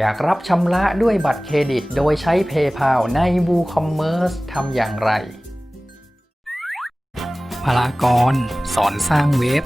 อยากรับชำระด้วยบัตรเครดิตโดยใช้ PayPal ใน WooCommerce ทำอย่างไร พลากร สอนสร้างเว็บ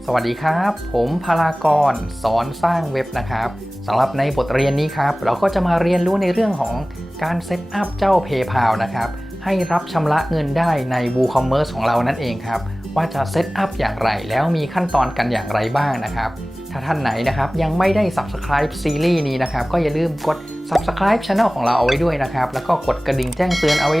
สวัสดีครับ ผมพลากร สอนสร้างเว็บนะครับสำหรับในบทเรียนนี้ครับ เราก็จะมาเรียนรู้ในเรื่องของการเซตอัพเจ้า PayPal นะครับ ให้รับชำระเงินได้ใน WooCommerce ของเรานั่นเองครับ ว่าจะเซตอัพอย่างไร แล้วมีขั้นตอนกันอย่างไรบ้างนะครับ ถ้าท่านไหนนะครับยังไม่ได้ Subscribe ซีรีส์นี้นะครับก็อย่าลืมกด Subscribe Channel ของเราเอาไว้ด้วยนะครับ แล้วก็กดกระดิ่งแจ้งเตือนเอาไว้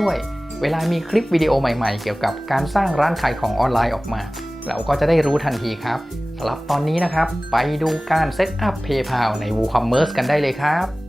ด้วย เวลามีคลิปวิดีโอใหม่ๆ เกี่ยวกับการสร้างร้านขายของออนไลน์ออกมา เราก็จะได้รู้ทันทีครับสำหรับตอนนี้นะครับ ไปดูการเซตอัพ PayPal ใน WooCommerce กันได้เลยครับ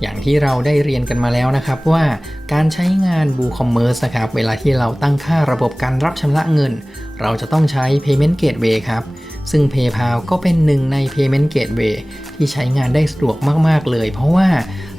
อย่างที่เราได้เรียนกันมาแล้วนะครับว่าการใช้งาน WooCommerce นะครับ เวลาที่เราตั้งค่าระบบการรับชำระเงิน เราจะต้องใช้ Payment Gateway ครับ ซึ่ง PayPal ก็เป็นหนึ่งใน Payment Gateway ที่ใช้งานได้สะดวกมาก ๆ เลย เพราะว่า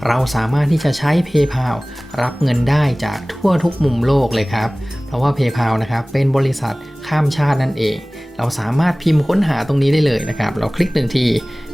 เราสามารถที่จะใช้ PayPal รับเงินได้จากทั่วทุกมุมโลกเลยครับ เพราะว่า PayPal นะครับเป็นบริษัทข้ามชาตินั่นเอง เราสามารถพิมพ์ค้นหาตรงนี้ได้เลยนะครับ เราคลิกหนึ่งที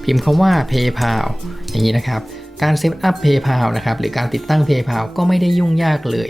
พิมพ์คำว่า PayPal อย่างนี้นะครับ การเซตอัพ PayPal นะครับหรือการติดตั้ง PayPal ก็ไม่ได้ยุ่งยากเลย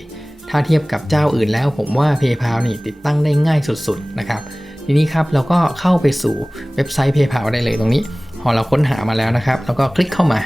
ถ้าเทียบกับเจ้าอื่นแล้ว ผมว่า PayPal นี่ติดตั้งได้ง่ายสุดๆนะครับทีนี้ครับเราก็เข้าไปสู่เว็บไซต์ PayPal ได้เลยตรงนี้ พอเราค้นหามาแล้วนะครับแล้วก็คลิกเข้ามา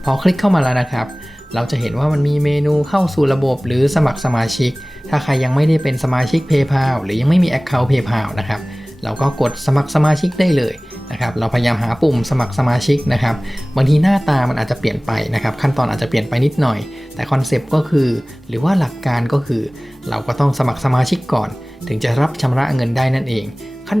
พอคลิกเข้ามาแล้วนะครับ เราจะเห็นว่ามันมีเมนูเข้าสู่ระบบหรือสมัครสมาชิก ถ้าใครยังไม่ได้เป็นสมาชิก PayPal หรือยังไม่มี Account PayPal นะครับเราก็กดสมัครสมาชิกได้เลย นะครับเราพยายามหาปุ่มสมัครสมาชิกนะครับบางทีหน้าตามันอาจจะเปลี่ยนไปนะครับ ขั้นตอนอาจจะเปลี่ยนไปนิดหน่อย แต่คอนเซปต์ก็คือหรือว่าหลักการก็คือ เราก็ต้องสมัครสมาชิกก่อน ถึงจะรับชำระเงินได้นั่นเอง ขั้น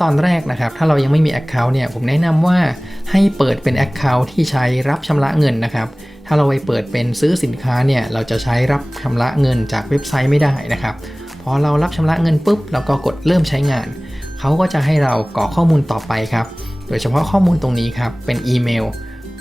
ตอนแรกนะครับ ถ้าเรายังไม่มี Account เนี่ยผมแนะนำว่าให้เปิดเป็น Account ที่ใช้รับชำระเงินนะครับถ้าเราไปเปิดเป็นซื้อสินค้าเนี่ยเราจะใช้รับชำระเงินจากเว็บไซต์ไม่ได้นะครับพอเรารับชำระเงินปุ๊บเราก็กดเริ่มใช้งานเขาก็จะให้เรากรอกข้อมูลต่อไปครับ โดยเฉพาะข้อมูลตรงนี้ครับ เป็นอีเมล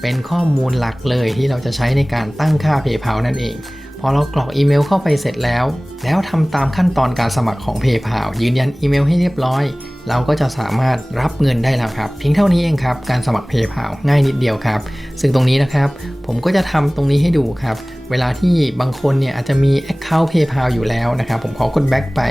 เป็นข้อมูลหลักเลยที่เราจะใช้ในการตั้งค่า PayPal นั่นเอง พอเรากรอกอีเมลเข้าไปเสร็จแล้ว แล้วทำตามขั้นตอนการสมัครของ PayPal ยืนยันอีเมลให้เรียบร้อย เราก็จะสามารถรับเงินได้แล้วครับ เพียงเท่านี้เองครับ การสมัคร PayPal ง่ายนิดเดียวครับ ซึ่งตรงนี้นะครับ ผมก็จะทำตรงนี้ให้ดูครับ เวลาที่บางคนเนี่ยอาจจะมี Account PayPal อยู่แล้วนะครับ ผมขอกด back ไป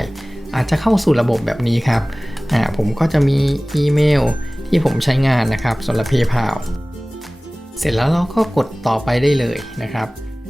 อาจจะเข้าสู่ระบบแบบนี้ครับ อ่า ผมก็จะมีอีเมล ที่ผมใช้งานนะครับสำหรับ PayPal เสร็จแล้วเราก็กดต่อไปได้เลยนะครับ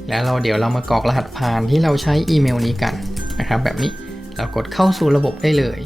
แล้วเราเดี๋ยวเรามากรอกรหัสผ่านที่เราใช้อีเมลนี้กันนะครับ แบบนี้เรากดเข้าสู่ระบบได้เลย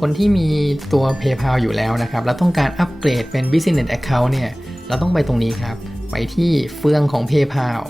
คนที่มีตัว PayPal อยู่แล้วนะครับแล้วต้องการอัปเกรดเป็น Business Account เนี่ยเราต้องไปตรงนี้ครับ ไปที่เฟืองของ PayPal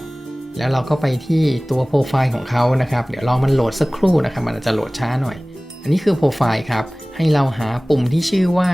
แล้วเราก็ไปที่ตัวโปรไฟล์ของเขานะครับ เดี๋ยวรอมันโหลดสักครู่นะครับ มันอาจจะโหลดช้าหน่อย อันนี้คือโปรไฟล์ครับ ให้เราหาปุ่มที่ชื่อว่า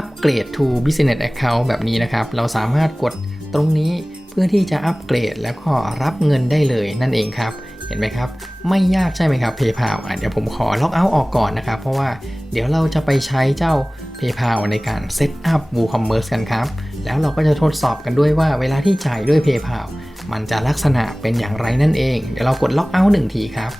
Upgrade to Business Account แบบนี้นะครับ เราสามารถกดตรงนี้เพื่อที่จะอัปเกรด แล้วก็รับเงินได้เลยนั่นเองครับ เห็นไหมครับ ไม่ยากใช่ไหมครับ PayPal อะเดี๋ยวผมขอล็อกเอาท์ออกก่อนนะครับ เพราะว่าเดี๋ยวเราจะไปใช้เจ้า PayPal ในการเซตอัพ WooCommerce กันครับ แล้วเราก็จะทดสอบกันด้วยว่าเวลาที่จ่ายด้วย PayPal มันจะลักษณะเป็นอย่างไรนั่นเอง เดี๋ยวเรากดล็อกเอาท์หนึ่งทีครับ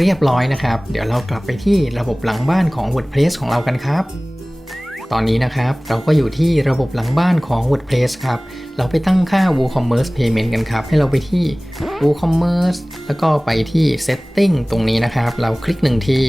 เรียบร้อยนะครับ เดี๋ยวเรากลับไปที่ระบบหลังบ้านของ WordPress ของเรากันครับ ตอนนี้นะครับเราก็อยู่ที่ระบบหลังบ้านของ WordPress ครับ เราไปตั้งค่า WooCommerce Payment กันครับ ให้เราไปที่ WooCommerce แล้วก็ไปที่ Setting ตรงนี้นะครับ เราคลิกหนึ่งที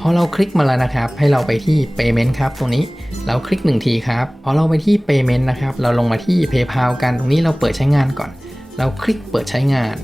พอเราคลิกมาแล้วนะครับ ให้เราไปที่ Payment ครับ ตรงนี้เราคลิกหนึ่งทีครับพอเราไปที่ Payment นะครับ เราลงมาที่ PayPal กันตรงนี้เราเปิดใช้งานก่อน เราคลิกเปิดใช้งาน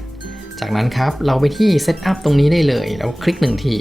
จากนั้นครับเราไปที่ Setup ตรงนี้ได้เลยเราคลิกหนึ่งที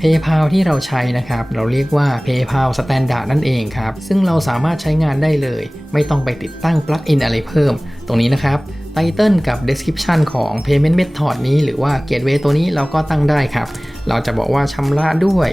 PayPal ที่เราใช้นะครับ เราเรียกว่า PayPal Standard นั่นเองครับ ซึ่งเราสามารถใช้งานได้เลย ไม่ต้องไปติดตั้งปลั๊กอินอะไรเพิ่ม ตรงนี้นะครับ Title กับ Description ของ Payment Method นี้หรือว่า Gateway ตัวนี้เราก็ตั้งได้ครับ เราจะบอกว่าชำระด้วย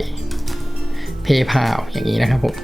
PayPal อย่างนี้นะครับผม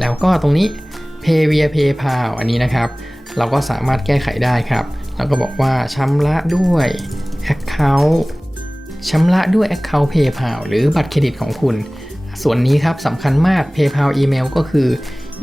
แล้วก็ตรงนี้ Pay via PayPal อันนี้นะครับ เราก็สามารถแก้ไขได้ครับ เราก็บอกว่าชำระด้วย Account ชำระด้วย Account PayPal หรือบัตรเครดิตของคุณ ส่วนนี้ครับสำคัญมาก PayPal อีเมลก็คือ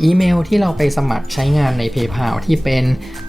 อีเมลที่เราไปสมัครใช้งานใน PayPal ที่เป็น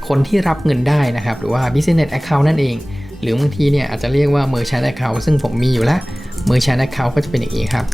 คนที่รับเงินได้นะครับ หรือว่า Business Account นั่นเอง หรือบางทีเนี่ยอาจจะเรียกว่า Merchant Account ซึ่งผมมีอยู่แล้ว Merchant Account ก็จะเป็นอย่างนี้ครับ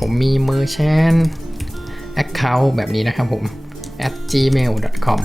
ผมมี Merchant account แบบนี้นะครับผม at gmail.com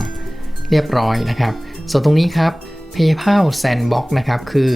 เรียบร้อยนะครับ ส่วนตรงนี้ครับ PayPal Sandbox นะครับ คือ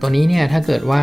ตัวนี้เนี่ยถ้าเกิดว่า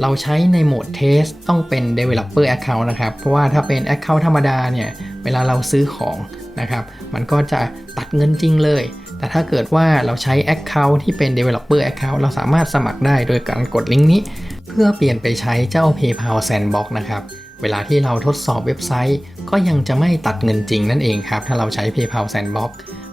เราใช้ในโหมด Test ต้องเป็น Developer Account นะครับ เพราะว่าถ้าเป็น Account ธรรมดาเนี่ย เวลาเราซื้อของนะครับ มันก็จะตัดเงินจริงเลย แต่ถ้าเกิดว่าเราใช้ Account ที่เป็น Developer Account เราสามารถสมัครได้โดยการกดลิงก์นี้ เพื่อเปลี่ยนไปใช้เจ้า PayPal Sandbox นะครับ เวลาที่เราทดสอบเว็บไซต์ ก็ยังจะไม่ตัดเงินจริงนั่นเองครับ ถ้าเราใช้ PayPal Sandbox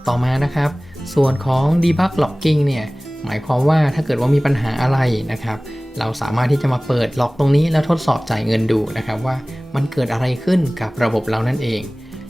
ต่อมานะครับ ส่วนของ Debug Logging เนี่ยหมายความว่าถ้าเกิดว่ามีปัญหาอะไรนะครับ เราสามารถที่จะมาเปิดล็อกตรงนี้แล้วทดสอบจ่ายเงินดูนะครับว่ามันเกิดอะไรขึ้นกับระบบเรานั่นเอง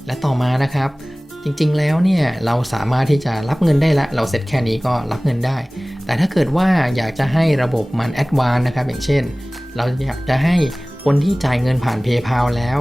และต่อมานะครับ จริงๆแล้วเนี่ยเราสามารถที่จะรับเงินได้ละเราเสร็จแค่นี้ก็รับเงินได้ แต่ถ้าเกิดว่าอยากจะให้ระบบมันแอดวานนะครับ อย่างเช่น เราอยากจะให้คนที่จ่ายเงินผ่าน PayPal แล้ว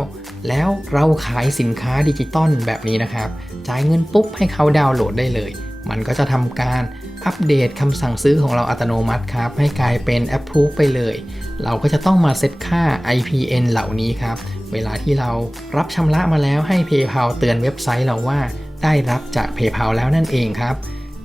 แล้วเราขายสินค้าดิจิตอลแบบนี้นะครับ จ่ายเงินปุ๊บให้เขาดาวน์โหลดได้เลย มันก็จะทำการอัปเดตคำสั่งซื้อของเราอัตโนมัติครับ ให้กลายเป็น Approve ไปเลย เราก็จะต้องมาเซตค่า IPN เหล่านี้ครับ เวลาที่เรารับชำระมาแล้วให้ PayPal เตือนเว็บไซต์เราว่าได้รับจาก PayPal แล้วนั่นเองครับ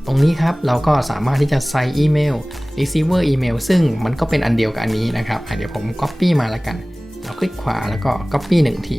ตรงนี้ครับเราก็สามารถที่จะใส่อีเมล receiver email ซึ่งมันก็เป็นอันเดียวกับอันนี้นะครับเดี๋ยวผม copy มาแล้วกัน เราคลิกขวาแล้วก็ copy 1 ที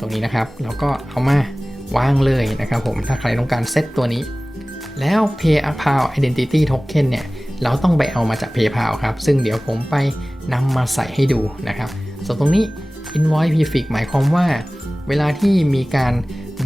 ตรงนี้นะครับ เราก็เอามาวางเลยนะครับผมถ้าใครต้องการเซตตัวนี้ แล้ว PayPal Identity Token เนี่ย เราต้องไปเอามาจาก PayPal ครับ ซึ่งเดี๋ยวผมไปนำมาใส่ให้ดูนะครับ ส่วนตรงนี้ Invoice Prefix หมายความว่า เวลาที่มีการ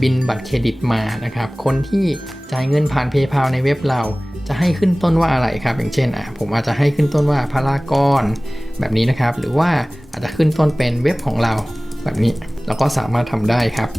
บินบัตรเครดิตมานะครับ คนที่จ่ายเงินผ่าน PayPal ในเว็บเราจะให้ขึ้นต้นว่าอะไรครับ อย่างเช่นอะผมอาจจะให้ขึ้นต้นว่าพารากอนแบบนี้นะครับ หรือว่าอาจจะขึ้นต้นเป็นเว็บของเราแบบนี้ เราก็สามารถทำได้ครับ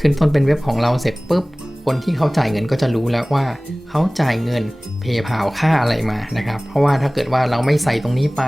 ขึ้นต้นเป็นเว็บของเราเสร็จปุ๊บ คนที่เขาจ่ายเงินก็จะรู้แล้วว่าเขาจ่ายเงิน PayPal ค่าอะไรมานะครับ เพราะว่าถ้าเกิดว่าเราไม่ใส่ตรงนี้ไป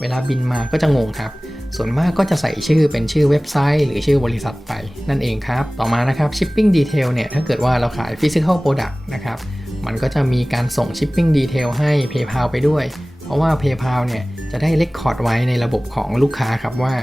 เวลาบินมาก็จะงงครับ ส่วนมากก็จะใส่ชื่อเป็นชื่อเว็บไซต์ หรือชื่อบริษัทไปนั่นเองครับ ต่อมานะครับ Shipping Detail เนี่ยถ้าเกิดว่าเราขาย Physical Product นะครับมันก็จะมีการส่ง Shipping Detail ให้ PayPal ไปด้วย เพราะว่า PayPal เนี่ยจะได้เลคคอร์ดไว้ในระบบของลูกค้าครับว่า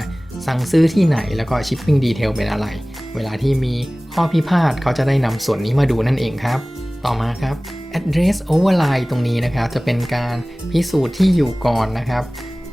สั่งซื้อที่ไหนแล้วก็ Shipping Detail เป็นอะไร เวลาที่มี ข้อพิพาทเขาจะได้นำส่วนนี้มาดูนั่นเองครับ ต่อมาครับ address override ตรงนี้นะครับ จะเป็นการพิสูจน์ที่อยู่ก่อนนะครับ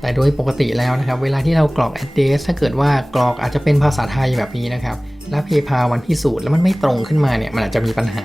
แต่โดยปกติแล้วนะครับ เวลาที่เรากรอก address ถ้าเกิดว่ากรอกอาจจะเป็นภาษาไทยแบบนี้นะครับ แล้ว PayPal มันพิสูจน์แล้วมันไม่ตรงขึ้นมาเนี่ยมันอาจจะมีปัญหา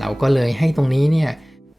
เราก็เลยให้ตรงนี้เนี่ย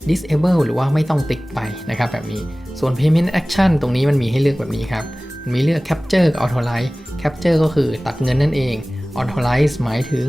disable หรือว่าไม่ต้องติ๊กไปนะครับแบบนี้ ส่วน payment action ตรงนี้มันมีให้เลือกแบบนี้ครับ มันมีเลือก capture กับ authorize capture ก็คือตัดเงินนั่นเอง authorize หมายถึง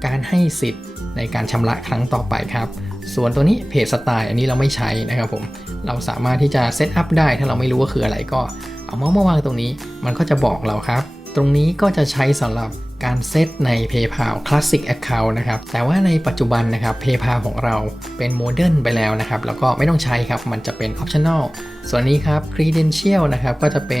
การให้สิทธิ์ในการชำระครั้งต่อไปครับ ส่วนตัวนี้ page style อันนี้เราไม่ใช้นะครับผม เราสามารถที่จะเซตอัพได้ถ้าเราไม่รู้ว่าคืออะไรก็เอาเมาส์มาวางตรงนี้ มันก็จะบอกเราครับ ตรงนี้ก็จะใช้สำหรับการเซตใน PayPal Classic Account นะครับ แต่ว่าในปัจจุบันนะครับ PayPal ของเราเป็นโมเดิร์นไปแล้วนะครับ แล้วก็ไม่ต้องใช้ครับ มันจะเป็น Optional ส่วนนี้ครับ Credential นะครับ ก็จะเป็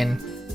น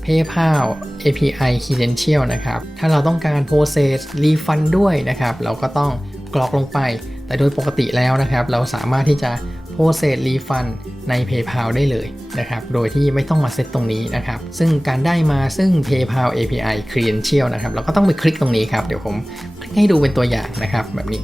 PayPal API Credential นะครับ ถ้าเราต้องการ process refund ด้วยนะครับ เราก็ต้องกรอกลงไป แต่โดยปกติแล้วนะครับ เราสามารถที่จะ process refund ใน PayPal ได้เลยนะครับ โดยที่ไม่ต้องมาเซตตรงนี้นะครับ ซึ่งการได้มาซึ่ง PayPal API Credential นะครับ เราก็ต้องไปคลิกตรงนี้ครับ เดี๋ยวผมคลิกให้ดูเป็นตัวอย่างนะครับ แบบนี้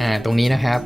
อ่า ตรงนี้นะครับ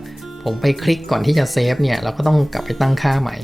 ผมไปคลิกก่อนที่จะเซฟเนี่ย เราก็ต้องกลับไปตั้งค่าใหม่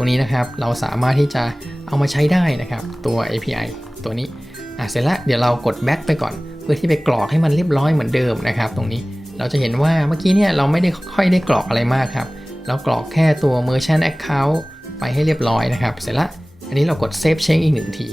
ตรงนี้นะครับเราสามารถที่จะเอามาใช้ได้นะครับ ตัว API ตัวนี้อะเสร็จแล้วเดี๋ยวเรากด back ไปก่อน เพื่อที่ไปกรอกให้มันเรียบร้อยเหมือนเดิมนะครับ ตรงนี้เราจะเห็นว่าเมื่อกี้เนี่ยเราไม่ได้ค่อยได้กรอกอะไรมากครับเรากรอกแค่ตัว merchant account ไปให้เรียบร้อยนะครับ เสร็จละอันนี้เรากด save check อีกหนึ่งที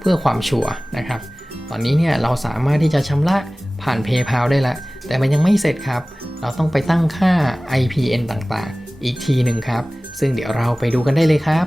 เพื่อความชัวร์นะครับ ตอนนี้เนี่ยเราสามารถที่จะชำระผ่าน PayPal ได้แล้วแต่มันยังไม่เสร็จครับ เราต้องไปตั้งค่า IPN ต่างๆ อีกทีหนึ่งครับ ซึ่งเดี๋ยวเราไปดูกันได้เลยครับ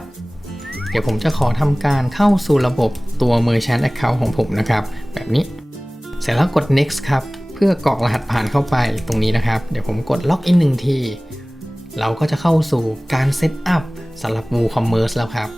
เดี๋ยวผมจะขอทำการเข้าสู่ระบบตัว Merchant Account ของผมนะครับ แบบนี้ เสร็จแล้วกด next ครับ เพื่อกรอกรหัสผ่านเข้าไปตรงนี้นะครับ เดี๋ยวผมกด login หนึ่งที เราก็จะเข้าสู่การเซตอัพสำหรับ WooCommerce แล้วครับ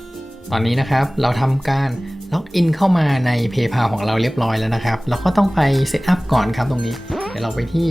ตอนนี้นะครับเราทำการล็อกอินเข้ามาใน PayPal ของเราเรียบร้อยแล้วนะครับ เราก็ต้องไปเซตอัพก่อนครับตรงนี้ เดี๋ยวเราไปที่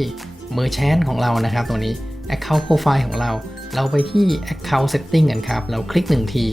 Merchant ของเรานะครับตรงนี้ Account Profile ของเรา เราไปที่ Account Setting กันครับ เราคลิกหนึ่งที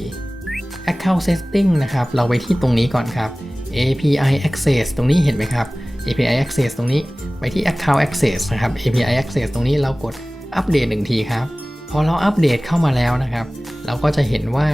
Account Setting นะครับ เราไปที่ตรงนี้ก่อนครับ API Access ตรงนี้เห็นไหมครับ API Access ตรงนี้ไปที่ Account Access นะครับ API Access ตรงนี้เรากดอัปเดตหนึ่งทีครับ พอเราอัปเดตเข้ามาแล้วนะครับ เราก็จะเห็นว่า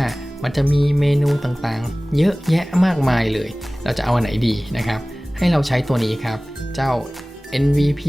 มันจะมีเมนูต่างๆ เยอะแยะมากมายเลย เราจะเอาอันไหนดีนะครับ ให้เราใช้ตัวนี้ครับ เจ้า NVP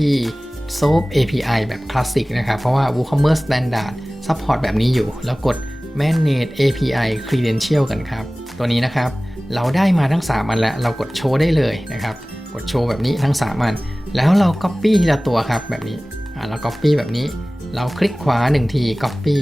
SOAP API แบบคลาสสิกนะครับ เพราะว่า WooCommerce Standard Support แบบนี้อยู่ แล้วกด Manage API Credential กันครับ ตัวนี้นะครับ เราได้มาทั้ง 3 อันแล้ว เรากดโชว์ได้เลยนะครับ กดโชว์แบบนี้ทั้ง 3 อัน แล้วเรา Copy ทีละตัวครับแบบนี้อ่าเรา Copy แบบนี้ เราคลิกขวา 1 ที Copy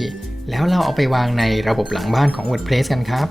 แล้วเราเอาไปวางในระบบหลังบ้านของ WordPress กันครับ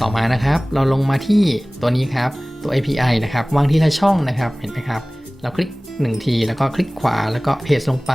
ต่อมานะครับ เราลงมาที่ตัวนี้ครับ ตัว API นะครับ วางทีละช่องนะครับ เห็นไหมครับ เราคลิก 1 ที แล้วก็คลิกขวา แล้วก็เพจลงไป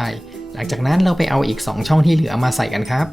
หลังจากนั้นเราไปเอาอีก 2 ช่องที่เหลือมาใส่กันครับ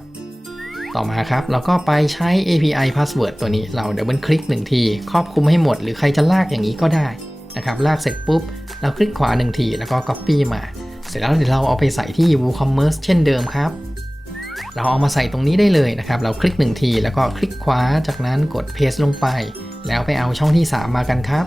ต่อมาครับเราก็ไปใช้ API password ตัวนี้เราดับเบิลคลิก1ทีครอบคลุมให้หมด หรือใครจะลากอย่างนี้ก็ได้นะครับลากเสร็จปุ๊บ เราคลิกขวา1ทีแล้วก็ copy มา เสร็จแล้วเดี๋ยวเราเอาไปใส่ที่ WooCommerce เช่นเดิมครับเราเอามาใส่ตรงนี้ได้เลยนะครับ เราคลิก1ทีแล้วก็คลิกขวา จากนั้นกด paste ลงไป แล้วไปเอาช่องที่ 3 มากันครับ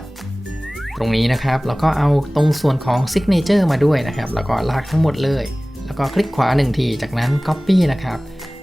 ตรงนี้นะครับแล้วก็เอาตรงส่วนของ signature มาด้วยนะครับ แล้วก็ลากทั้งหมดเลย แล้วก็คลิกขวา1ทีจากนั้น copy นะครับ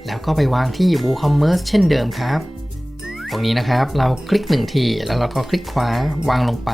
แล้วก็ไปวางที่ WooCommerce เช่นเดิมครับ ตรงนี้นะครับเราคลิก1ทีแล้วเราก็คลิกขวาวางลงไป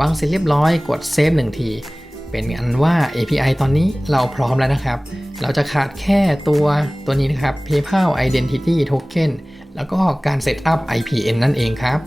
วางเสร็จเรียบร้อยกด save 1ทีเป็นอันว่า API ตอนนี้เราพร้อมแล้วนะครับ เราจะขาดแค่ตัวตัวนี้นะครับ PayPal Identity Token แล้วก็การเซตอัพ IPN นั่นเองครับ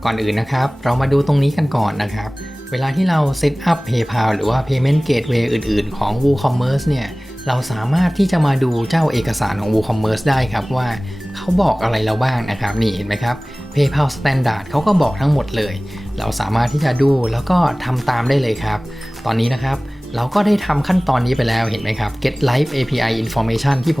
ก่อนอื่นนะครับ เรามาดูตรงนี้กันก่อนนะครับ เวลาที่เราเซตอัพ PayPal หรือว่า Payment Gateway อื่น ๆ ของ WooCommerce เนี่ย เราสามารถที่จะมาดูเจ้าเอกสารของ WooCommerce ได้ครับว่าเขาบอกอะไรเราบ้างนะครับ นี่เห็นไหมครับ PayPal Standard เขาก็บอกทั้งหมดเลย เราสามารถที่จะดูแล้วก็ทำตามได้เลยครับ ตอนนี้นะครับเราก็ได้ทำขั้นตอนนี้ไปแล้วเห็นไหมครับ Get Live API Information ที่ผ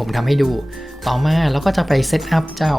มทำให้ดู ต่อมาเราก็จะไปเซตอัพเจ้า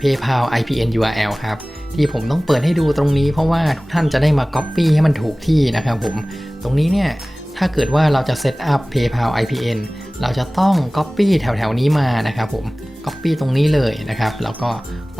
PayPal IPN URL ครับ ที่ผมต้องเปิดให้ดูตรงนี้ เพราะว่าทุกท่านจะได้มา Copy ให้มันถูกที่นะครับผม ตรงนี้เนี่ยถ้าเกิดว่าเราจะเซตอัพ PayPal IPN เราจะต้อง Copy แถวๆนี้มานะครับผม Copy ตรงนี้เลยนะครับ แล้วก็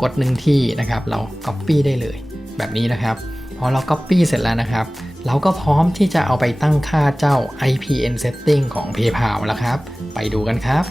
กดหนึ่งที่นะครับ เรา Copy ได้เลย แบบนี้นะครับ พอเรา Copy เสร็จแล้วนะครับ เราก็พร้อมที่จะเอาไปตั้งค่าเจ้า IPN setting ของ PayPal แล้วครับ ไปดูกันครับ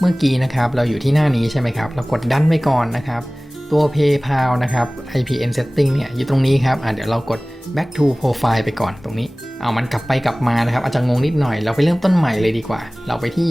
เมื่อกี้นะครับเราอยู่ที่หน้านี้ใช่ไหมครับ เรากดดันไว้ก่อนนะครับ ตัว PayPal นะครับ IPN setting เนี่ยอยู่ตรงนี้ครับเดี๋ยวเรากด back to profile ไปก่อนตรงนี้ เอามันกลับไปกลับมานะครับ อาจจะงงนิดหน่อย เราไปเริ่มต้นใหม่เลยดีกว่า เราไปที่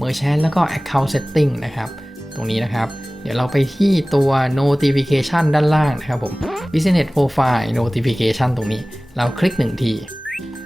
merchant แล้วก็ account setting นะครับ ตรงนี้นะครับ เดี๋ยวเราไปที่ตัว notification ด้านล่างนะครับผม business profile notification ตรงนี้ เราคลิก1ที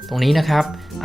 ตรงนี้นะครับ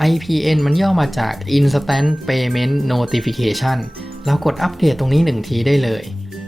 IPN มันย่อมาจาก instant payment notification เรากดอัปเดตตรงนี้1ทีได้เลย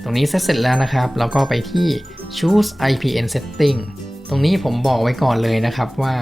ตรงนี้เซตเสร็จแล้วนะครับเราก็ไปที่ choose IPN setting ตรงนี้ผมบอกไว้ก่อนเลยนะครับว่า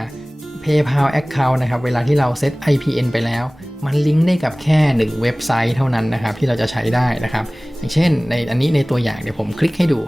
PayPal Account นะครับ เวลาที่เราเซต IPN ไปแล้ว มันลิงก์ได้กับแค่ 1 เว็บไซต์เท่านั้นนะครับ ที่เราจะใช้ได้นะครับ อย่างเช่น ในอันนี้ในตัวอย่างเดี๋ยวผมคลิกให้ดู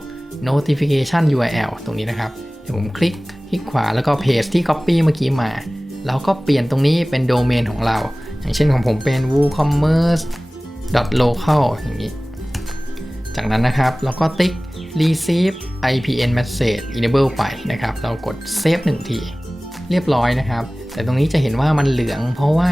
notification URL ตรงนี้นะครับ เดี๋ยวผมคลิกคลิกขวาแล้วก็เพจที่ Copy เมื่อกี้มาเราก็เปลี่ยนตรงนี้เป็นโดเมนของเรา อย่างเช่นของผมเป็น woocommerce local อย่างนี้ จากนั้นนะครับเราก็ติ๊ก receive IPN message enable ไปนะครับ เรากด save 1 ที เรียบร้อยนะครับ แต่ตรงนี้จะเห็นว่ามันเหลือง เพราะว่า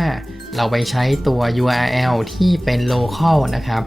เราไปใช้ตัว URL ที่เป็น local นะครับ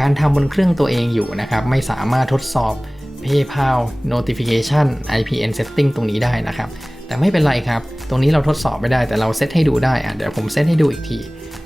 การทำบนเครื่องตัวเองอยู่นะครับ ไม่สามารถทดสอบ PayPal notification IPN setting ตรงนี้ได้นะครับ แต่ไม่เป็นไรครับ ตรงนี้เราทดสอบไม่ได้แต่เราเซตให้ดูได้อะเดี๋ยวผมเซตให้ดูอีกที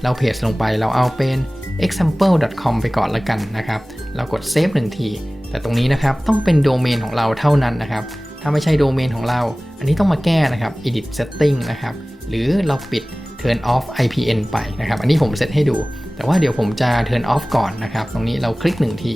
เราเพจลงไปเราเอาเป็น example.com ไปก่อนละกันนะครับ เรากด save หนึ่งที แต่ตรงนี้นะครับต้องเป็นโดเมนของเราเท่านั้นนะครับ ถ้าไม่ใช่โดเมนของเรา อันนี้ต้องมาแก้นะครับ edit setting นะครับ หรือเราปิด turn off IPN ไปนะครับ อันนี้ผมเซตให้ดู แต่ว่าเดี๋ยวผมจะ turn off ก่อนนะครับ ตรงนี้เราคลิก 1 ที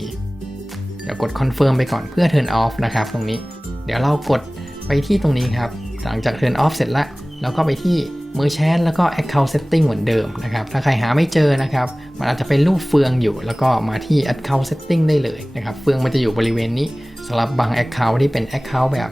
เดี๋ยวกด confirm ไปก่อนเพื่อ turn off นะครับ ตรงนี้ เดี๋ยวเรากดไปที่ตรงนี้ครับ หลังจาก turn off เสร็จแล้วเราก็ไปที่ Merchant แล้วก็ Account Setting เหมือนเดิมนะครับ ถ้าใครหาไม่เจอนะครับ มันอาจจะเป็นรูปเฟืองอยู่ แล้วก็มาที่ Account Setting ได้เลยนะครับ เฟืองมันจะอยู่บริเวณนี้สำหรับบาง Account ที่เป็น Account แบบ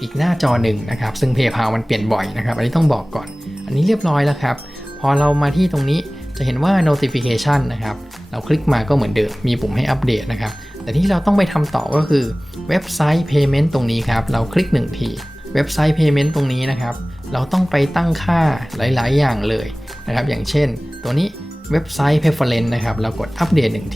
อีกหน้าจอหนึ่งนะครับ ซึ่ง PayPal มันเปลี่ยนบ่อยนะครับ อันนี้ต้องบอกก่อน อันนี้เรียบร้อยแล้วครับ พอเรามาที่ตรงนี้จะเห็นว่า notification นะครับ เราคลิกมาก็เหมือนเดิม มีปุ่มให้อัปเดตนะครับ แต่ที่เราต้องไปทำต่อก็คือเว็บไซต์ payment ตรงนี้ครับ เราคลิก1ที เว็บไซต์ Payment ตรงนี้นะครับ เราต้องไปตั้งค่าหลาย ๆ อย่างเลยนะครับ อย่างเช่น ตัวนี้เว็บไซต์ Preference นะครับ เรากดอัปเดตหนึ่ง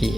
ที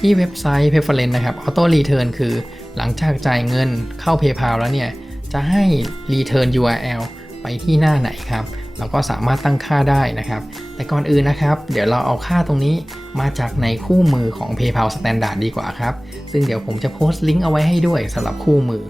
ที่เว็บไซต์ Preference นะครับ Auto Return คือหลังจากจ่ายเงินเข้า PayPal แล้วเนี่ย จะให้ Return URL ไปที่หน้าไหนครับ เราก็สามารถตั้งค่าได้นะครับ แต่ก่อนอื่นนะครับ เดี๋ยวเราเอาค่าตรงนี้มาจากในคู่มือของ PayPal Standard ดีกว่าครับ ซึ่งเดี๋ยวผมจะโพสต์ลิงก์เอาไว้ให้ด้วยสำหรับคู่มือ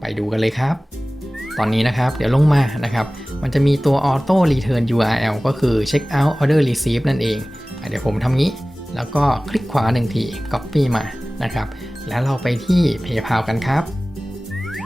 ไปดูกันเลยครับ ตอนนี้นะครับ เดี๋ยวลงมานะครับ มันจะมีตัว Auto Return URL ก็คือ Checkout Order Receive นั่นเอง เดี๋ยวผมทำงี้ แล้วก็คลิกขวาหนึ่งที Copy มานะครับ แล้วเราไปที่ PayPal กันครับ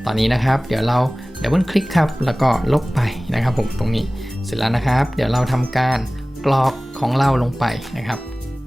ตอนนี้นะครับ เดี๋ยวเราดับเบิลคลิกครับ แล้วก็ลบไปนะครับ ผมตรงนี้ เสร็จแล้วนะครับ เดี๋ยวเราทำการกรอกของเราลงไปนะครับ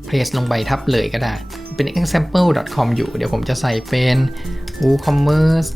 place ลงไปทับเลยก็ได้ เป็น example.com อยู่ เดี๋ยวผมจะใส่เป็น woocommerce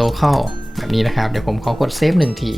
local แบบนี้นะครับ เดี๋ยวผมขอกดเซฟหนึ่งที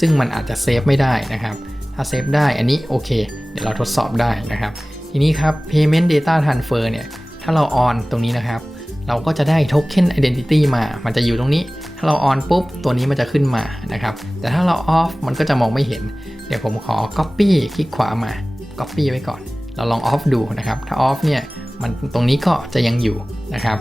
ซึ่งมันอาจจะเซฟไม่ได้นะครับ ถ้าเซฟได้อันนี้โอเค เดี๋ยวเราทดสอบได้นะครับ ทีนี้ครับ payment data transfer เนี่ย ถ้าเรา on ตรงนี้นะครับ เราก็จะได้ token identity มา มันจะอยู่ตรงนี้ ถ้าเรา on ปุ๊บ ตัวนี้มันจะขึ้นมานะครับ แต่ถ้าเรา off มันก็จะมองไม่เห็น เดี๋ยวผมขอ copy คลิกขวามา copy ไว้ก่อน เราลอง off ดูนะครับ ถ้า off เนี่ย มันตรงนี้ก็จะยังอยู่นะครับ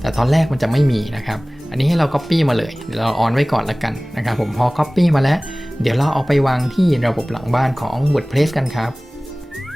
แต่ตอนแรกมันจะไม่มีนะครับ อันนี้ให้เรา copy มาเลยเดี๋ยวเรา on ไว้ก่อนละกันนะครับผมพอ copy มาแล้ว เดี๋ยวเราเอาไปวางที่ระบบหลังบ้านของ WordPress กันครับ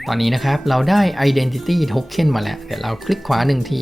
ตอนนี้นะครับเราได้ identity token มาแล้ว เดี๋ยวเราคลิกขวาหนึ่งที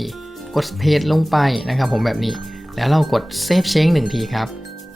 กด paste ลงไปนะครับผมแบบนี้แล้วเรากด save change หนึ่งทีครับ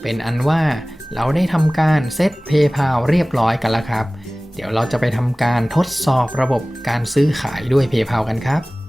เป็นอันว่าเราได้ทำการเซต PayPal เรียบร้อยกันแล้วครับ เดี๋ยวเราจะไปทำการทดสอบระบบการซื้อขายด้วย PayPal กันครับ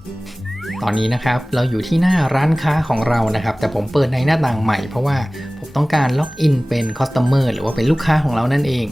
ตอนนี้นะครับเราอยู่ที่หน้าร้านค้าของเรานะครับ แต่ผมเปิดในหน้าต่างใหม่เพราะว่าผมต้องการล็อกอินเป็น Customer หรือว่าเป็นลูกค้าของเรานั่นเอง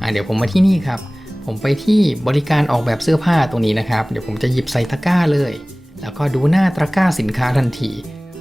อเดี๋ยวผมมาที่นี่ครับ ผมไปที่บริการออกแบบเสื้อผ้าตรงนี้นะครับ เดี๋ยวผมจะหยิบใส่ตะกร้าเลย แล้วก็ดูหน้าตะกร้าสินค้าทันที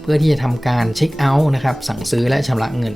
เพื่อที่จะทำการเช็คเอาท์นะครับสั่งซื้อและชำระเงิน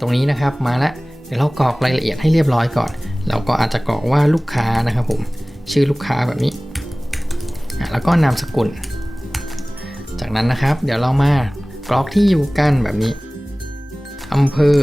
ตรงนี้นะครับมาแล้วเดี๋ยวเรากรอกรายละเอียดให้เรียบร้อยก่อน เราก็อาจจะกรอกว่าลูกค้านะครับผมชื่อลูกค้าแบบนี้ แล้วก็นามสกุล จากนั้นนะครับ เดี๋ยวเรามากรอกที่อยู่กันแบบนี้อำเภอ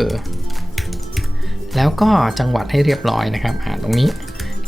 แล้วก็จังหวัดให้เรียบร้อยนะครับอ่าตรงนี้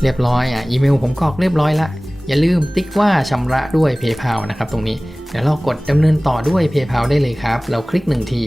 เรียบร้อยอะอีเมลผมกรอกเรียบร้อยละ อย่าลืมติ๊กว่าชำระด้วย PayPal นะครับ ตรงนี้เดี๋ยวเรากดดำเนินต่อด้วย PayPal ได้เลยครับ เราคลิกหนึ่งที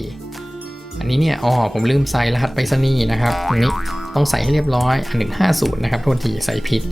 อันนี้เนี่ยอ๋อผมลืมใส่รหัสไปรษณีย์นะครับตรงนี้ต้องใส่ให้เรียบร้อยอัน150นะครับโทษทีใส่ผิด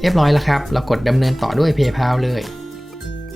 เรียบร้อยแล้วครับ เรากดดำเนินต่อด้วย PayPal เลย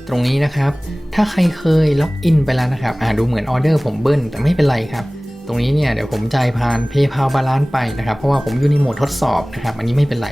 ตรงนี้นะครับ ถ้าใครเคยล็อกอินไปแล้วนะครับอ่าดูเหมือนออเดอร์ผมเบิ้ลแต่ไม่เป็นไรครับตรงนี้เนี่ยเดี๋ยวผมจ่ายผ่าน PayPal Balance ไปนะครับ เพราะว่าผมอยู่ในโหมดทดสอบนะครับ อันนี้ไม่เป็นไร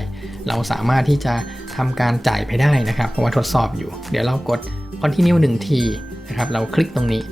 เราสามารถที่จะทำการจ่ายไปได้นะครับ เพราะว่าทดสอบอยู่ เดี๋ยวเรากด continue 1 ทีนะครับ เราคลิกตรงนี้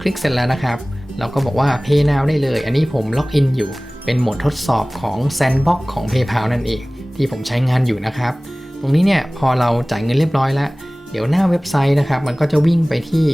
คลิกเสร็จแล้วนะครับ เราก็บอกว่า Pay now ได้เลย อันนี้ผมล็อกอินอยู่เป็นโหมดทดสอบของ Sandbox ของ PayPal นั่นเอง ที่ผมใช้งานอยู่นะครับ ตรงนี้เนี่ยพอเราจ่ายเงินเรียบร้อยแล้ว เดี๋ยวหน้าเว็บไซต์นะครับ มันก็จะวิ่งไปที่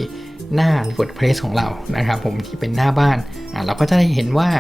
หน้า WordPress ของเรานะครับ ผมที่เป็นหน้าบ้านอะเราก็จะได้เห็นว่า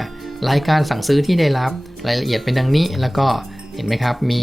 รายการสั่งซื้อที่ได้รับรายละเอียดเป็นดังนี้ แล้วก็เห็นไหมครับ มี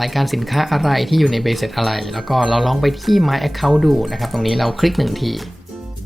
รายการสินค้าอะไรที่อยู่ในเบสเซ็ตอะไร แล้วก็เราลองไปที่ My Account ดูนะครับ ตรงนี้เราคลิกหนึ่งที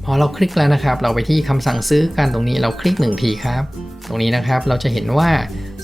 พอเราคลิกแล้วนะครับ เราไปที่คำสั่งซื้อกันตรงนี้เราคลิกหนึ่งทีครับ ตรงนี้นะครับเราจะเห็นว่า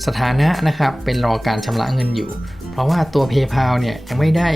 สถานะนะครับเป็นรอการชำระเงินอยู่ เพราะว่าตัว PayPal เนี่ยยังไม่ได้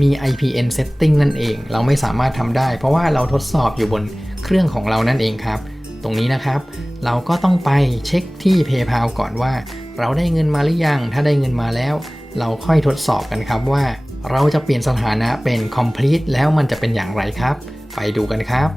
มี IPN setting นั่นเอง เราไม่สามารถทำได้ เพราะว่าเราทดสอบอยู่บนเครื่องของเรานั่นเองครับ ตรงนี้นะครับ เราก็ต้องไปเช็คที่ PayPal ก่อนว่า เราได้เงินมาหรือยัง ถ้าได้เงินมาแล้ว เราค่อยทดสอบกันครับว่า เราจะเปลี่ยนสถานะเป็น complete แล้วมันจะเป็นอย่างไรครับ ไปดูกันครับ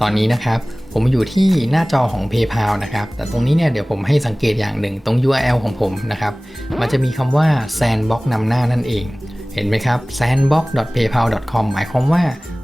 ตอนนี้นะครับ ผมอยู่ที่หน้าจอของ PayPal นะครับ แต่ตรงนี้เนี่ยเดี๋ยวผมให้สังเกตอย่างหนึ่งตรง URL ของผมนะครับ มันจะมีคำว่า sandbox นำหน้านั่นเอง เห็นไหมครับ sandbox.paypal.com หมายความว่า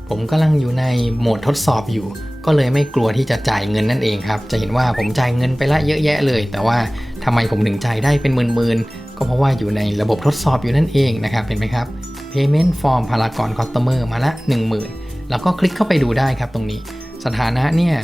ผมกำลังอยู่ในโหมดทดสอบอยู่ ก็เลยไม่กลัวที่จะจ่ายเงินนั่นเองครับ จะเห็นว่าผมจ่ายเงินไปละเยอะแยะเลย แต่ว่าทำไมผมถึงจ่ายได้เป็นหมื่นๆ ก็เพราะว่าอยู่ในระบบทดสอบอยู่นั่นเองนะครับ เห็นไหมครับ payment form Paragon customer มาละ 10,000 แล้วก็คลิกเข้าไปดูได้ครับตรงนี้ สถานะเนี่ย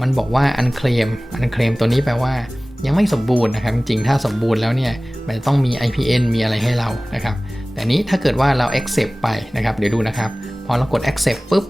มันบอกว่า unclaim unclaim ตัวนี้แปลว่ายังไม่สมบูรณ์นะครับ จริงๆ ถ้าสมบูรณ์แล้วเนี่ย มันจะต้องมี IPN มีอะไรให้เรานะครับ แต่นี้ถ้าเกิดว่าเรา accept ไปนะครับ เดี๋ยวดูนะครับ พอเรากด accept ปุ๊บ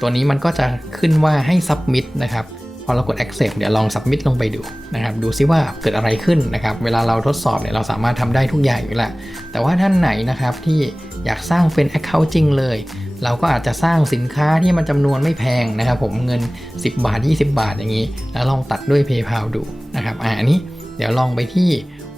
ตัวนี้มันก็จะขึ้นว่าให้ submit นะครับ พอเรากด accept เดี๋ยวลอง submit ลงไปดูนะครับ ดูซิว่าเกิดอะไรขึ้นนะครับ เวลาเราทดสอบเนี่ย เราสามารถทำได้ทุกอย่างอยู่แล้วแต่ว่าท่านไหนนะครับที่อยากสร้างเป็น account จริงเลย เราก็อาจจะสร้างสินค้าที่มันจำนวนไม่แพงนะครับ ผมเงิน 10 บาท 20 บาทอย่างนี้ แล้วลองตัดด้วย PayPal ดูนะครับอ่าอันนี้เดี๋ยวลองไปที่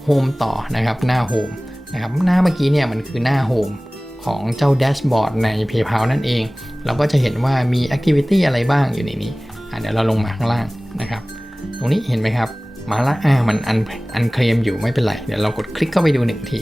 Home ต่อนะครับหน้า Home นะครับหน้าเมื่อกี้เนี่ยมันคือหน้า Home ของเจ้าแดชบอร์ดใน PayPal นั่นเอง เราก็จะเห็นว่ามี Activity อะไรบ้างอยู่ในนี้อ่เดี๋ยวเราลงมาข้างล่างนะครับ ตรงนี้เห็นไหมครับ มาละอ่ามันอันอันเคลมอยู่ไม่เป็นไร เดี๋ยวเรากดคลิกเข้าไปดูหนึ่งที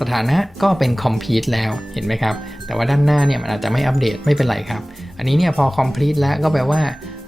สถานะก็เป็น complete แล้วเห็นไหมครับ แต่ว่าด้านหน้าเนี่ยมันอาจจะไม่อัปเดตไม่เป็นไรครับ อันนี้เนี่ยพอ complete แล้วก็แปลว่า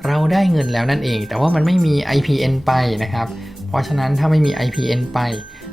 เราได้เงินแล้วนั่นเอง แต่ว่ามันไม่มี IPN ไปนะครับ เพราะฉะนั้นถ้าไม่มี IPN ไป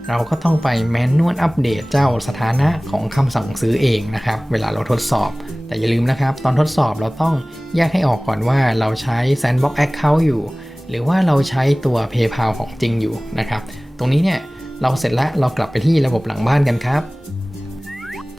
เราก็ต้องไปแมนนวลอัปเดตเจ้าสถานะของคำสั่งซื้อเองนะครับ เวลาเราทดสอบ แต่อย่าลืมนะครับ ตอนทดสอบเราต้องแยกให้ออกก่อนว่าเราใช้ Sandbox Account อยู่ หรือว่าเราใช้ตัว PayPal ของจริงอยู่นะครับ ตรงนี้เนี่ย เราเสร็จแล้วเรากลับไปที่ระบบหลังบ้านกันครับ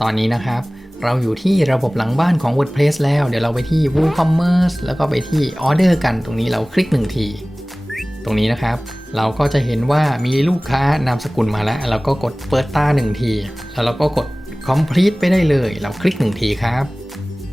ตอนนี้นะครับ เราอยู่ที่ระบบหลังบ้านของ WordPress แล้ว เดี๋ยวเราไปที่ WooCommerce แล้วก็ไปที่ Order กันตรงนี้เราคลิกหนึ่งที ตรงนี้นะครับ เราก็จะเห็นว่ามีลูกค้านามสกุลมาแล้ว เราก็กดเปิดตาหนึ่งที แล้วเราก็กด complete ไปได้เลย เราคลิกหนึ่งทีครับ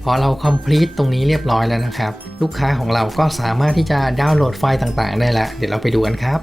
พอเรา complete ตรงนี้เรียบร้อยแล้วนะครับ ลูกค้าของเราก็สามารถที่จะดาวน์โหลดไฟล์ต่างๆ ได้แล้ว เดี๋ยวเราไปดูกันครับ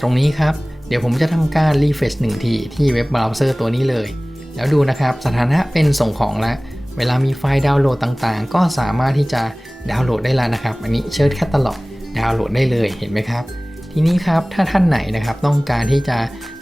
ตรงนี้ครับ เดี๋ยวผมจะทำการ refresh หนึ่งทีที่เว็บเบราว์เซอร์ตัวนี้เลย แล้วดูนะครับสถานะเป็นส่งของแล้วเวลามีไฟล์ดาวน์โหลดต่างๆ ก็สามารถที่จะดาวน์โหลดได้แล้วนะครับ อันนี้เชิญแคตตาล็อกดาวน์โหลดได้เลยเห็นไหมครับ ทีนี้ครับถ้าท่านไหนนะครับต้องการที่จะ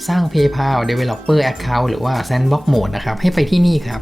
สร้าง PayPal Developer Account หรือว่า Sandbox Mode นะครับให้ไปที่นี่ครับ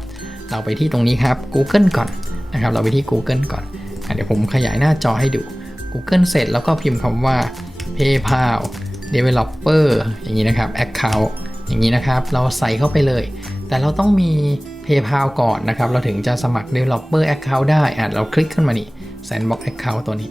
เราไปที่ตรงนี้ครับ Google ก่อนนะครับเราไปที่ Google ก่อนอเดี๋ยวผมขยายหน้าจอให้ดู Google เสร็จแล้วก็พิมพ์คำว่า PayPal Developer อย่างนี้นะครับ Account อย่างนี้นะครับ เราใส่เข้าไปเลย แต่เราต้องมี PayPal ก่อนนะครับ เราถึงจะสมัคร Developer Account ได้อะเราคลิกขึ้นมานี่ Sandbox Account ตัวนี้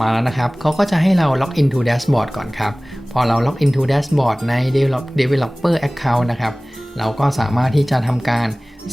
มาแล้วนะครับ เขาก็จะให้เรา log into dashboard ก่อนครับ พอเรา log into dashboard ใน develop- developer account นะครับเราก็สามารถที่จะทำการ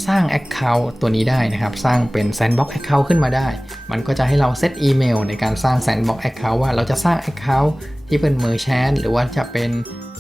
สร้าง account ตัวนี้ได้นะครับ สร้างเป็น sandbox account ขึ้นมาได้ มันก็จะให้เราเซตอีเมลในการสร้าง sandbox account ว่าเราจะสร้าง account ที่เป็น merchant หรือว่าจะเป็น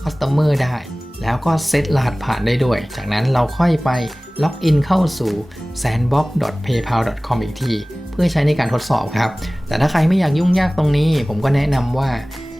customer ได้ แล้วก็เซตรหัสผ่านได้ด้วย จากนั้นเราค่อยไปล็อกอินเข้าสู่ sandbox.paypal.com อีกที เพื่อใช้ในการทดสอบครับ แต่ถ้าใครไม่อยากยุ่งยากตรงนี้ ผมก็แนะนำว่า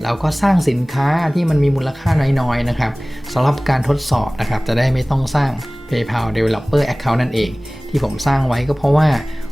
เราก็สร้างสินค้าที่มันมีมูลค่าน้อยๆนะครับสำหรับการทดสอบนะครับ จะได้ไม่ต้องสร้าง PayPal Developer Account นั่นเอง ที่ผมสร้างไว้ก็เพราะว่า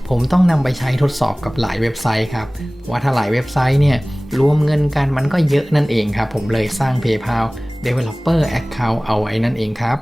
ผมต้องนำไปใช้ทดสอบกับหลายเว็บไซต์ครับว่าถ้าหลายเว็บไซต์เนี่ย รวมเงินกันมันก็เยอะนั่นเองครับ ผมเลยสร้าง PayPal Developer Account เอาไว้นั่นเองครับ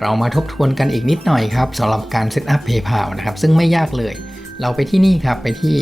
เรามาทบทวนกันอีกนิดหน่อยครับสำหรับการเซตอัพ PayPal นะครับ ซึ่งไม่ยากเลย เราไปที่นี่ครับไปที่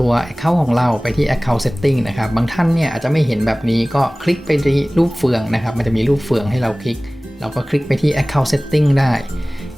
ตัว Account ของเราไปที่ Account Setting นะครับ บางท่านเนี่ยอาจจะไม่เห็นแบบนี้ก็คลิกไปที่รูปเฟืองนะครับ มันจะมีรูปเฟืองให้เราคลิก เราก็คลิกไปที่ Account Setting ได้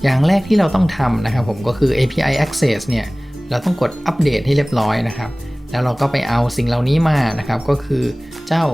อย่างแรกที่เราต้องทำนะครับผมก็คือ API Access เนี่ยเราต้องกดอัปเดตให้เรียบร้อยนะครับ แล้วเราก็ไปเอาสิ่งเหล่านี้มานะครับ ก็คือเจ้า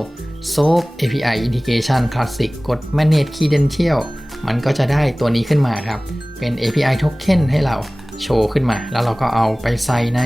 SOAP API Integration Classic กด Manage Credential มันก็จะได้ตัวนี้ขึ้นมาครับ เป็น API Token ให้เราโชว์ขึ้นมา แล้วเราก็เอาไปใส่ใน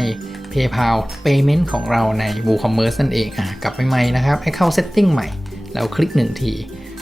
PayPal Payment ของเราใน WooCommerce นั่นเองอะกลับไปใหม่นะครับให้เข้า Setting ใหม่ แล้วคลิก 1 ที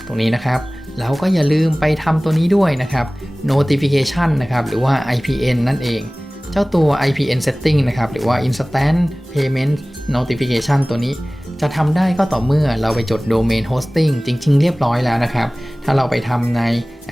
ตรงนี้นะครับแล้วก็อย่าลืมไปทำตัวนี้ด้วยนะครับ Notification นะครับ หรือว่า IPN นั่นเอง เจ้าตัว IPN setting นะครับ หรือว่า Instant Payment Notification ตัวนี้ จะทำได้ก็ต่อเมื่อเราไปจด Domain Hosting จริง ๆ เรียบร้อยแล้วนะครับ ถ้าเราไปทำใน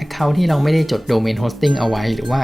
Account ที่เราไม่ได้จด Domain Hosting เอาไว้ หรือว่า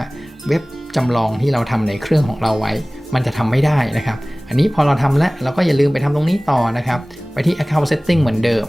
เว็บจำลองที่เราทำในเครื่องของเราไว้ มันจะทำไม่ได้นะครับ อันนี้พอเราทำแล้วเราก็อย่าลืมไปทำตรงนี้ต่อนะครับ ไปที่ Account Setting เหมือนเดิม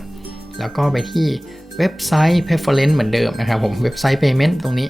แล้วก็ไปที่เว็บไซต์ preference เหมือนเดิมนะครับผมเว็บไซต์ payment ตรงนี้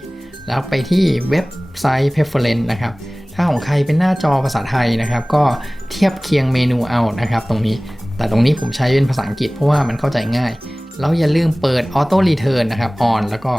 แล้วไปที่เว็บไซต์ preference นะครับ้าของใครเป็นหน้าจอภาษาไทยนะครับ ก็เทียบเคียงเมนูเอานะครับ ตรงนี้ แต่ตรงนี้ผมใช้เป็นภาษาอังกฤษเพราะว่ามันเข้าใจง่าย แล้วอย่าลืมเปิด auto return นะครับ on แล้วก็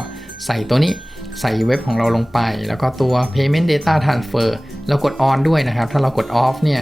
ใส่ตัวนี้ใส่เว็บของเราลงไป แล้วก็ตัว payment data transfer เรากด on ด้วยนะครับ ถ้าเรากด off เนี่ย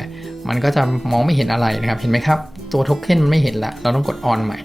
มันก็จะมองไม่เห็นอะไรนะครับ เห็นไหมครับ ตัวโทเค็นมันไม่เห็นละ เราต้องกด on ใหม่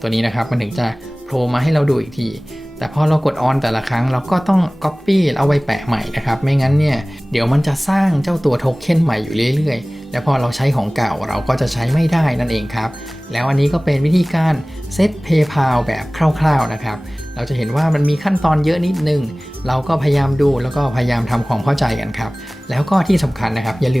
ตัวนี้นะครับ มันถึงจะโผล่มาให้เราดูอีกที แต่พอเรากด on แต่ละครั้งเราก็ต้อง copy เอาไว้แปะใหม่นะครับ ไม่งั้นเนี่ยเดี๋ยวมันจะสร้างเจ้าตัวโทเค็นใหม่อยู่เรื่อยๆ แล้วพอเราใช้ของเก่าเราก็จะใช้ไม่ได้นั่นเองครับ แล้วอันนี้ก็เป็นวิธีการเซต PayPal แบบคร่าวๆนะครับ เราจะเห็นว่ามันมีขั้นตอนเยอะนิดนึง เราก็พยายามดูแล้วก็พยายามทำความเข้าใจกันครับ แล้วก็ที่สำคัญนะครับอย่าลื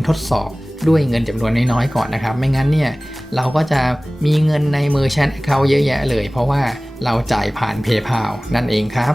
มทดสอบด้วยเงินจำนวนน้อยๆก่อนนะครับ ไม่งั้นเนี่ย เราก็จะมีเงินใน Merchant Account เยอะแยะเลย เพราะว่าเราจ่ายผ่าน PayPal นั่นเองครับ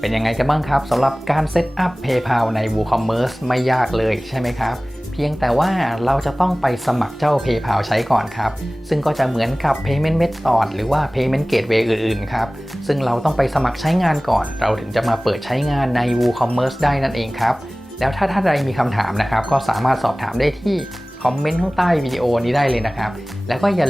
เป็นยังไงกันบ้างครับสำหรับการเซตอัพ PayPal ใน WooCommerce ไม่ยากเลยใช่ไหมครับเพียงแต่ว่าเราจะต้องไปสมัครเจ้า PayPal ใช้ก่อนครับ ซึ่งก็จะเหมือนกับ Payment Method หรือว่า Payment Gateway อื่นๆครับ ซึ่งเราต้องไปสมัครใช้งานก่อน เราถึงจะมาเปิดใช้งานใน WooCommerce ได้นั่นเองครับ แล้วถ้าท่านใดมีคำถามนะครับ ก็สามารถสอบถามได้ที่ คอมเมนต์ข้างใต้วิดีโอนี้ได้เลยนะครับ แล้วก็อย่า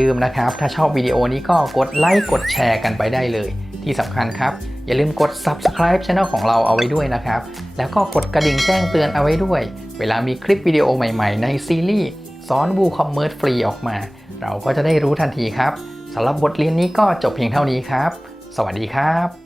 ลืมนะครับ ถ้าชอบวิดีโอนี้ก็กดไลค์กดแชร์กันไปได้เลย ที่สำคัญครับ อย่าลืมกด subscribe channel ของเราเอาไว้ด้วยนะครับ แล้วก็กดกระดิ่งแจ้งเตือนเอาไว้ด้วย เวลามีคลิปวิดีโอใหม่ๆ ในซีรีส์สอน WooCommerce ฟรีออกมา เราก็จะได้รู้ทันทีครับสำหรับบทเรียนนี้ก็จบเพียงเท่านี้ครับ สวัสดีครับ